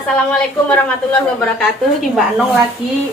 Assalamualaikum warahmatullahi wabarakatuh. Ki Mbak Nong lagi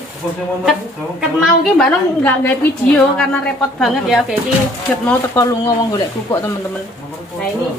ket, mau ki Mbak Nong nggak nggak video karena repot banget ya. Oke, ki ket mau teko lunga wong golek pupuk teman-teman. Nah ini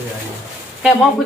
kayak mau bu-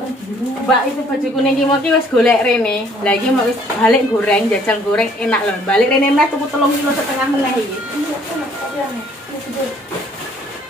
Mbak itu baju kuning ki mau ki wis golek rene. Lah iki mau wis balik goreng, jajal goreng enak loh. Balik rene meneh tuku telung kilo setengah meneh iki.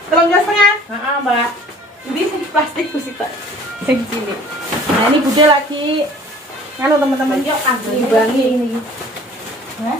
Telung kilo setengah? Heeh, Mbak. Ini plastik sih, Pak. Sing sini. Nah, ini bude lagi Halo teman-teman, yuk imbangi ini. Hah?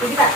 Jadi tak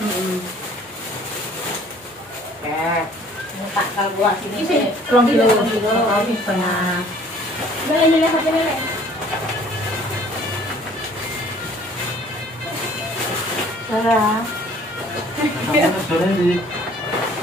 ini. Ya. Tak sih. Kelong kilo, kilo, ini setengah. Sarah.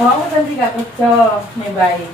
Oh, aku nanti gak kerja, nih baik.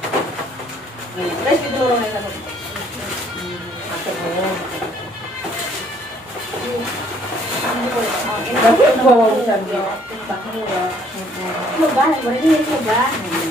Terus itu orang yang satu.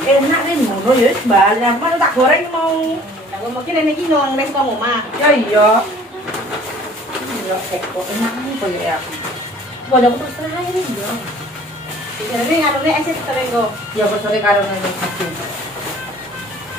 Enak nih ngono ya bal apa tak goreng mau Aku mungkin ini orang les kamu mah. ya iya iya enak nih koyo ya aku terus terang ini ya Jadi ngarune esit terenggo. ya kok sore karo nang iki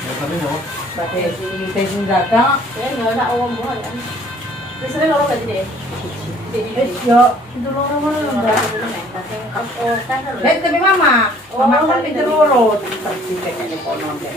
Bapak Ya. Terus sering orang gak jadi. yo itu loro mana enggak. Tapi mama, mama kan pinter loro, terus kayak kono deh.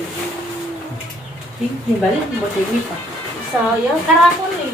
Ini balik buat pak. Ya, karena aku nih.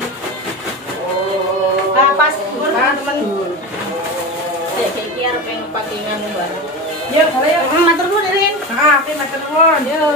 Oh, pas kayak bareng. Ya, kalau ya, Hmm, ah, tapi. Yo,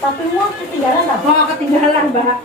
tapi mau ketinggalan nggak? Mau ketinggalan, Mbak.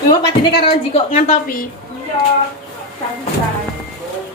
Ibu patine karo jiko ngantopi. Iya.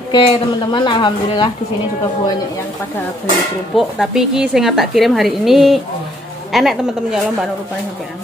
Oke teman-teman, alhamdulillah di sini juga banyak yang pada beli kerupuk. Tapi ki saya tak kirim hari ini enak teman-teman ya mbak Nur rupanya sampean.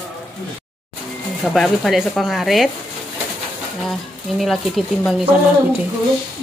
Bapak Abi balik sekolah ngarit. Nah ini lagi ditimbangi sama Bude.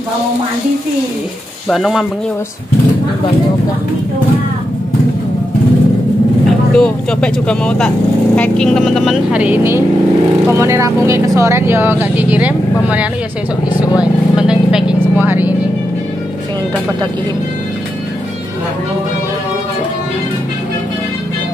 Nggak mau mandi sih. Mbak Nung mambengi wes timbangi oke. Tuh copek juga mau tak packing teman-teman hari ini. Pemone rampungnya ke soren ya nggak dikirim. Pemone anu ya besok isu wae. Penting di packing semua hari ini. Sing udah pada kirim.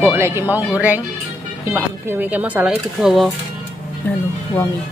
Kok lagi mau goreng. Lima am dewe kayak masalahnya digawa. Anu wangi.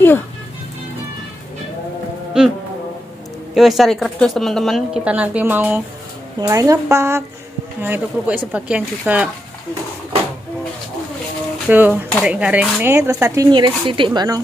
Iya. Hmm. Ya wes cari kerdus teman-teman. Kita nanti mau mulai ngepak. Nah itu kerupuk sebagian juga. Tuh garing-garing nih. Terus tadi ngiris sedikit mbak Nong.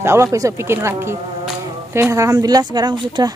Insya Allah besok bikin lagi. Oke, alhamdulillah sekarang sudah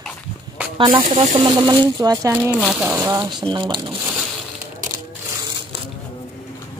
panas terus teman-teman cuaca nih, masya Allah seneng mbak Nong.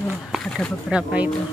Wah, ada beberapa itu.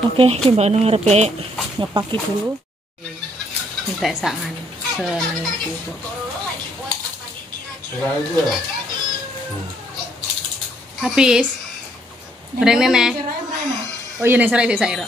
Oke, ini mbak Nong RP ngepaki dulu. Minta sangan seneng itu. Habis. Bareng nenek. Oh iya nek sore sik saira.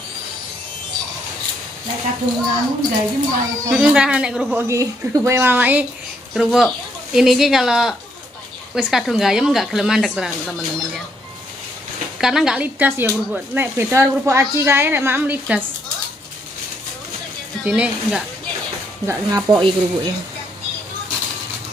Nek kadung nganu gayem wae. Heeh, ora nek kerupuk iki. Kerupuke mamai kerupuk ini ki kalau wis kadung gayem enggak gelem mandek teman-teman ya. Karena enggak lidas ya kerupuk. Nek beda kerupuk aci kae nek mam lidas. Jadi ini enggak enggak ngapoki kerupuknya. Kayak diulek. Anu, anu, Pak. Resep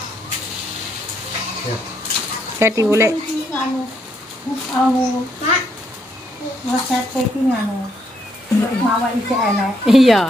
iki nganu. Mawa iki enak. Iya.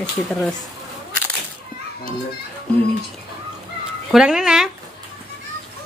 Kasih terus. Goreng ini nah.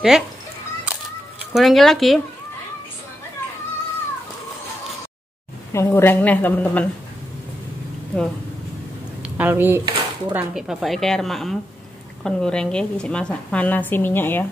Dek. Goreng lagi. Yang goreng nih teman-teman. Tuh. Alwi kurang kayak bapak kayak maem kon goreng isi masak manasi minyak ya.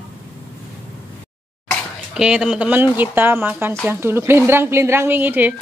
Oke teman-teman kita makan siang dulu belendrang belendrang wingi deh.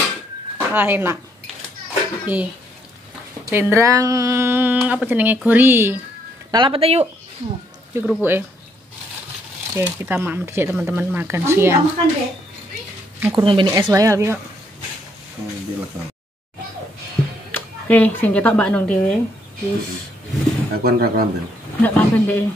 Wah enak. Oke. Belendrang apa jenenge gori. Lala apa yuk? Yuk kerupuk ya. Oke kita makan dicek teman-teman makan siang. Makan deh. Ngukur ngombe es wae alwi yuk. Oke, sing ketok Mbak Nung dhewe. Wis Aku kan rak ndak lamben deh.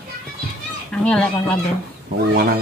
Angel lek kon lamben. Mau mana?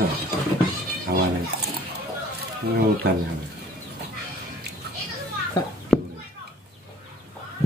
Awalnya. Ini hutan ya.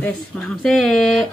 Wis, mam sik.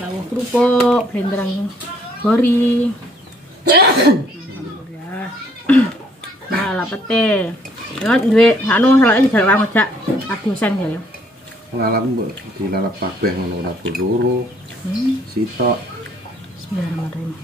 Lawuh kerupuk, blenderang gori. Alhamdulillah. Nah, lah pete. Ya duwe anu salake jalan ngejak adusan ya. Lalap mbok dilalap kabeh ngono ora loro. Hmm. Sitok. Bismillahirrahmanirrahim.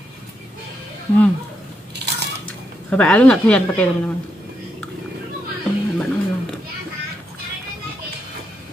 Hmm. Bapak Ali nggak doyan pete teman-teman.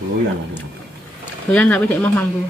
Loyan aku. Doyan tapi tidak mau mampu.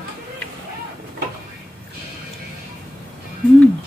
Hmm.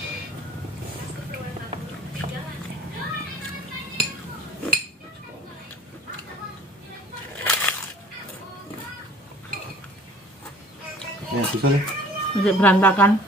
Ya bisa nih. Masih berantakan.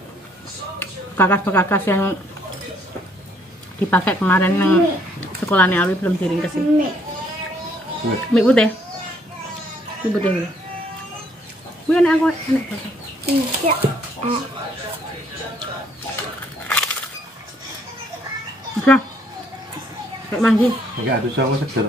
Kakas-kakas yang dipakai kemarin yang sekolahnya Alwi belum diring ke sini. Wih, Mik putih. Mik putih dulu. Wih anak aku. Tidak. Bisa. Kayak manggi. enggak ada sama seger.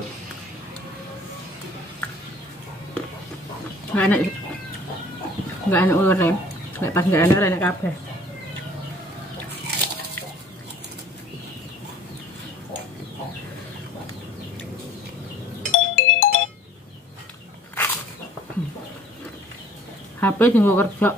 Nggak enak. Nggak enak ulur rem. Nggak pas nggak enak enak kabeh. HP tinggal kerja.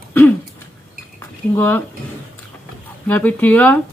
Tinggal nggak video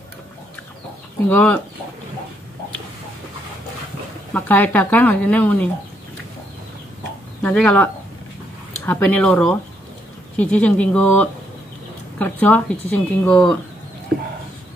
tinggal makai dagang hasilnya muni nanti kalau HP ini loro siji sing tinggal kerja siji sing tinggal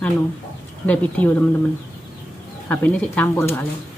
anu nggak video teman-teman. HP ini sih campur soalnya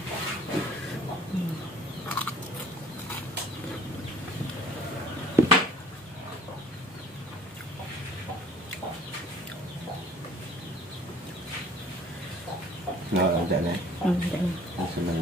Enggak ada nih. hmm, kayaknya. Seneng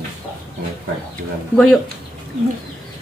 ngepek jalan. gua yuk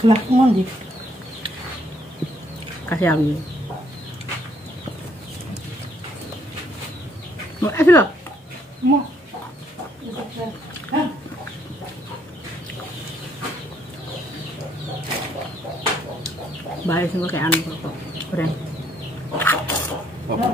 Gelas ngondi. kasih aku mau es loh Mau. baik semua kayak anu kok goreng Apa?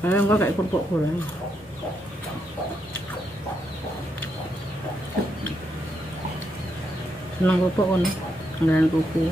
kayak enggak kayak kerupuk goreng seneng kerupuk kan dengan kerupuk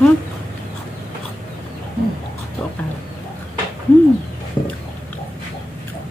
hmm? Hmm oke hmm.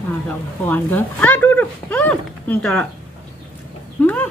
Masya Allah, kok andal? Aduh, aduh, hmm, ini cara, hmm,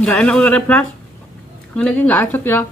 nggak enak udah plus, ini ki nggak acak ya,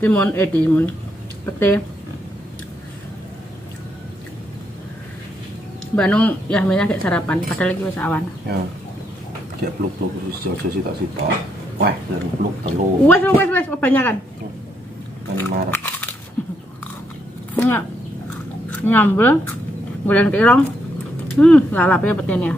timun, eh timun, pete, Bandung ya minyak kayak sarapan, padahal lagi wis awan. Ya. Kayak peluk-peluk terus jojo sitok-sitok. Wah, dan peluk telur. Wes wes wes kebanyakan. Kan marah. Enggak. Nyambel. Goreng tirong. Hmm, lalapnya petinnya.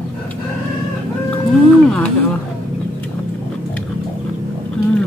Hmm, Masya Allah. Hmm.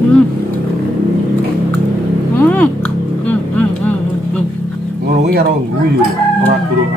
Hmm. Hmm. Hmm, hmm, hmm, hmm. Ngono kuwi karo guyu. Ora durung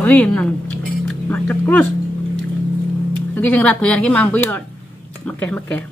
ngeri nang macet terus lagi sing radoyan ki mampu ya megeh-megeh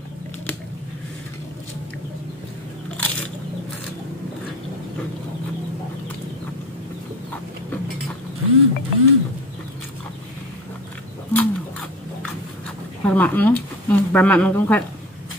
hmm, barmak mungkin kayak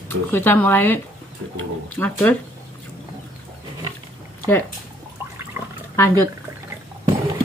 Terus kita mulai. Adus. Lanjut.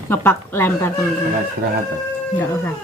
Ngepak lempar teman-teman. Istirahat. Enggak usah.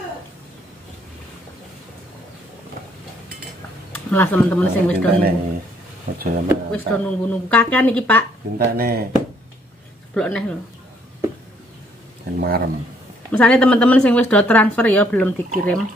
Malah teman-teman sing wis nunggu. nih. Wis do nunggu-nunggu kakean iki, Pak. Cinta nih. Blok neh lho. Dan marem. Misalnya teman-teman sing wis do transfer ya belum dikirim.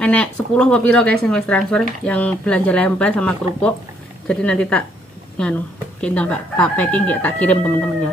Enek 10 apa piro guys sing wis transfer yang belanja lempar sama kerupuk. Jadi nanti tak nganu, kita tak tak packing ya tak kirim teman-teman ya.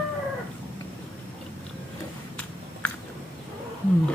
Hmm.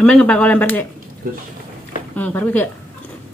Ambil ngepak lempar sih. Terus Hmm, baru sih.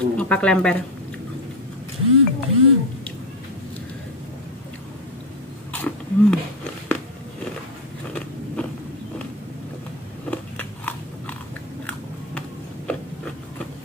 Ngepak lempar. Hmm.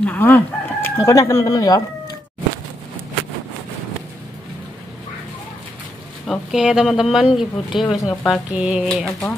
Nah, aku dah teman-teman ya. Oke teman-teman Ibu De wis ngepaki apa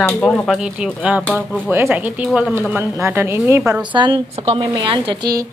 rampung ngepaki di apa kerupuk eh saya tiwul teman-teman. Nah dan ini barusan seko memean jadi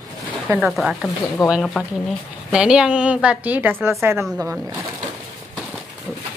ben rada adem sih gue ngepaki ini. Nah ini yang tadi udah selesai teman-teman ya.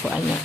Banyak.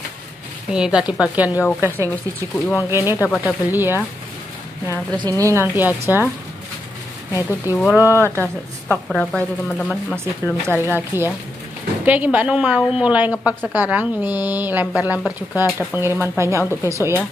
Ini tadi bagian ya oke sing wis dicikuki wong kene udah pada beli ya. Nah terus ini nanti aja. Nah itu tiwul ada stok berapa itu teman-teman? Masih belum cari lagi ya. Oke, Mbak Nung mau mulai ngepak sekarang. Ini lemper-lemper juga ada pengiriman banyak untuk besok ya.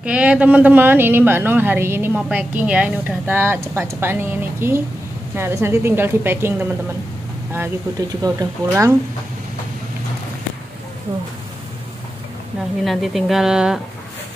Oke, teman-teman, ini Mbak Nung hari ini mau packing ya. Ini udah tak cepat-cepat nih ini ki. Nah, terus nanti tinggal di packing, teman-teman. Nah, Ibu juga udah pulang. Tuh. Nah, ini nanti tinggal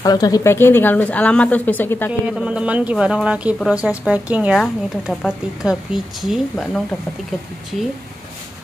kalau udah di packing tinggal nulis alamat terus besok kita kirim teman-teman Mbak Nong lagi proses packing ya ini udah dapat tiga biji Mbak Nong dapat tiga biji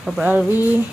Bapak Alwi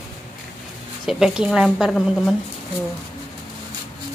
si packing lempar teman-teman tuh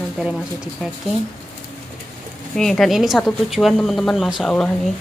lempernya masih di packing nih dan ini satu tujuan teman-teman Masya Allah nih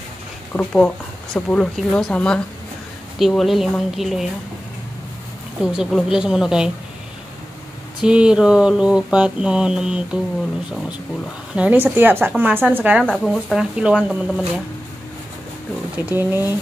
kerupuk 10 kilo sama diwoli 5 kilo ya tuh 10 kilo semuanya kayak Ciro lupat no enam tuh sama sepuluh. Nah ini setiap sak kemasan sekarang tak bungkus setengah kiloan teman-teman ya. Tuh jadi ini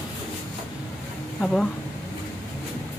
apa?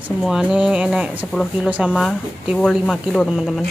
Semua ini enek 10 kilo sama tiwul 5 kilo teman-teman.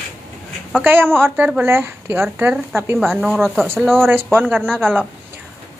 Oke yang mau order boleh di order tapi Mbak Nung rotok slow respon karena kalau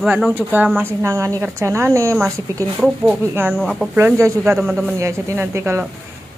Mbak Nung juga masih nangani kerjaan aneh, masih bikin kerupuk, bikin apa belanja juga teman-teman ya. Jadi nanti kalau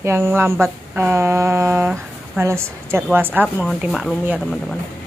yang lambat uh, balas chat WhatsApp mohon dimaklumi ya teman-teman